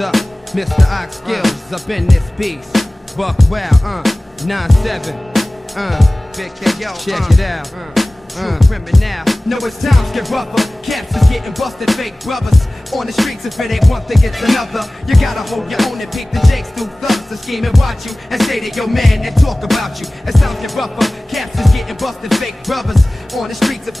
up? Mr. AK Skills up in this piece. Buck Wow, uh, 9-7, uh, Big KO. check uh, it out. uh. Uh. True criminal. No, it's times get rougher. Caps is getting busted, fake brothers. On the streets, if it ain't one thing, it's another. You gotta hold your own and peep the jakes through thugs to scheme and watch you and say that your man and talk about you. As times get rougher, caps is getting busted, fake brothers. On the streets, if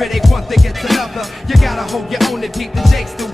it ain't one thing, it's another. You gotta hold your own and peep the jakes through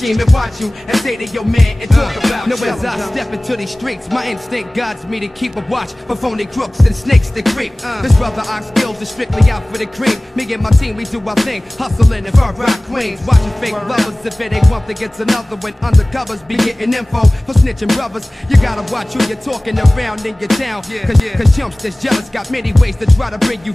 scheme and watch you and say that your man and talk about No, you. as I step into these streets, my instinct guides me to keep a watch for phony crooks and snakes that creep. Uh. This brother AK Skills is strictly out for the cream. Me and my team, we do our thing, hustling in far rock queens, watching fake lovers. If it ain't one thing, it's another. When undercovers be getting info for snitching brothers, you gotta watch who you're talking around in your town. Yeah, Cause, yeah. cause chumps that's jealous got many ways to try to bring you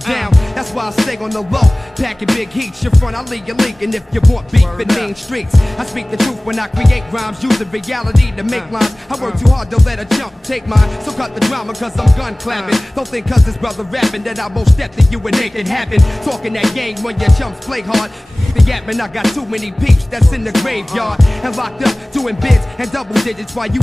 down. Uh. That's why I stay on the low, packing big heat. Your front, I leave you leaking if you want beef in mean streets. I speak the truth when I create rhymes, using reality to make lines. I work too hard to let a chump take mine. So cut the drama, cause I'm gun clapping. Uh. Don't think cause this brother rapping that I won't step to you and make it happen. Talking that game when your chumps play hard. The yapping, I got too many peeps that's in the graveyard and locked up doing bids and double digits while you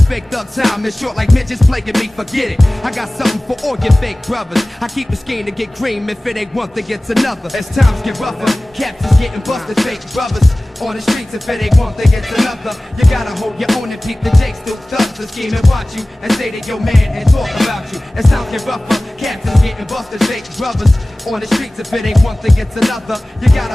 faked up time is short like midgets plaguing me. Forget it. I got something for all your fake brothers. I keep the scheme to get cream. If it ain't one thing, it's another. As times get rougher, caps is getting busted. Fake brothers on the streets. If it ain't one thing, it's another. You gotta hold your own and peep the jakes through thugs to scheme and watch you and say that your man and talk about you. As times get rougher, caps is getting busted. Fake brothers on the streets. If it ain't one thing, it's another. You gotta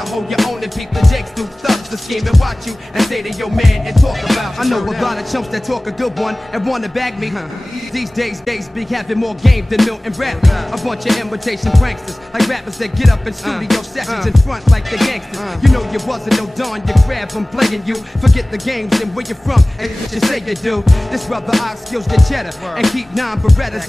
hold your own and peep the jakes through thugs to scheme and watch you and say to your man and talk about. I know a lot of chumps that talk a good one and wanna bag me. Huh. These days, days be having more game than Milton Bradley. A bunch of imitation pranksters, like rappers that get up in studio sessions uh. in front like the gangsters. Uh. You know you wasn't no don, you grab them playing you. Forget the games and where you're from and what you say you do. This brother AK Skills get cheddar and keep nine Berettas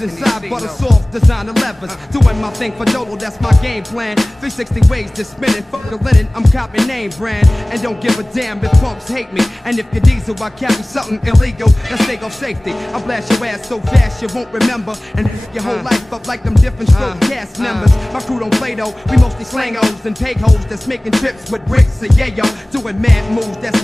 inside butter seats, soft designer levers. Doing my thing for Dolo, that's my game plan. 360 ways to spin it. Fuck the linen, I'm copping name brand. And don't give a damn if punks hate me. And if you're diesel, I carry something illegal. Let's take off safety. I blast your ass so fast you won't remember. And your whole Uh. life up like them different stroke Uh. cast Uh. members. My crew don't play though. We mostly slangos and peg hoes that's making trips with bricks and yayo. Doing mad moves that's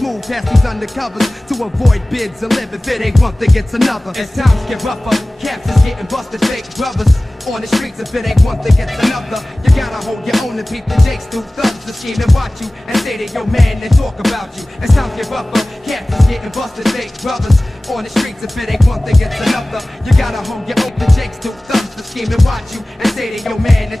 move past these undercovers to avoid bids and live. If it ain't one thing, it's another. As times get rougher, caps is getting busted, fake brothers. On the streets, if it ain't one thing, it's another. You gotta hold your own and peep the jakes through thugs to scheme and watch you and say that your man and talk about you. As times get rougher, caps is getting busted, fake brothers. On the streets, if it ain't one thing, it's another. You gotta hold your and jakes through thugs to scheme and watch you and say that your man and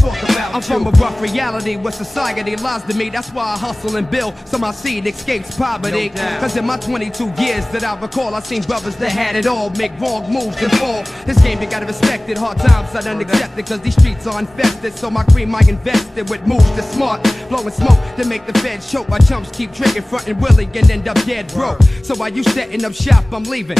talk about. I'm from a rough reality where society lies to me. That's why I hustle and build so my seed escapes poverty. No. Cause in my 22 years that I recall, I seen brothers that had it all make wrong moves and fall. This game you gotta respect it. Hard times I done accepted cause these streets are infested. So my cream I invested with moves that's smart. Blowing smoke to make the feds choke. My chumps keep tricking, frontin' willing and end up dead broke. So while you setting up shop, I'm leaving.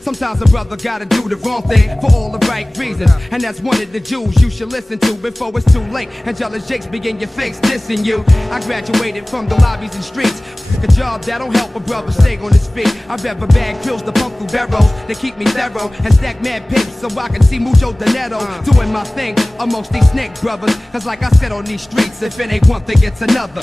Sometimes a brother gotta do the wrong thing for all the right reasons. And that's one of the Jews you should listen to before it's too late. And jealous jakes be in your face dissing you. I graduated from the lobbies and streets. A job that don't help a brother stay on his feet. I rather bag pills to pump through barrels to keep me thorough and stack mad pips so I can see mucho dinero Uh. doing my thing amongst these snake brothers. Cause like I said on these streets, if it ain't one thing, it's another.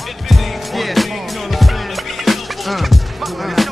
Yeah, you know what I'm saying? Uh, uh,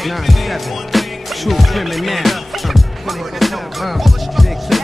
True criminal.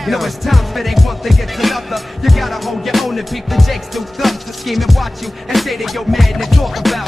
No, it's time for ain't one thing, it's another. You gotta hold your own and peep the jakes through thugs to scheme and watch you and say that you're mad and talk about.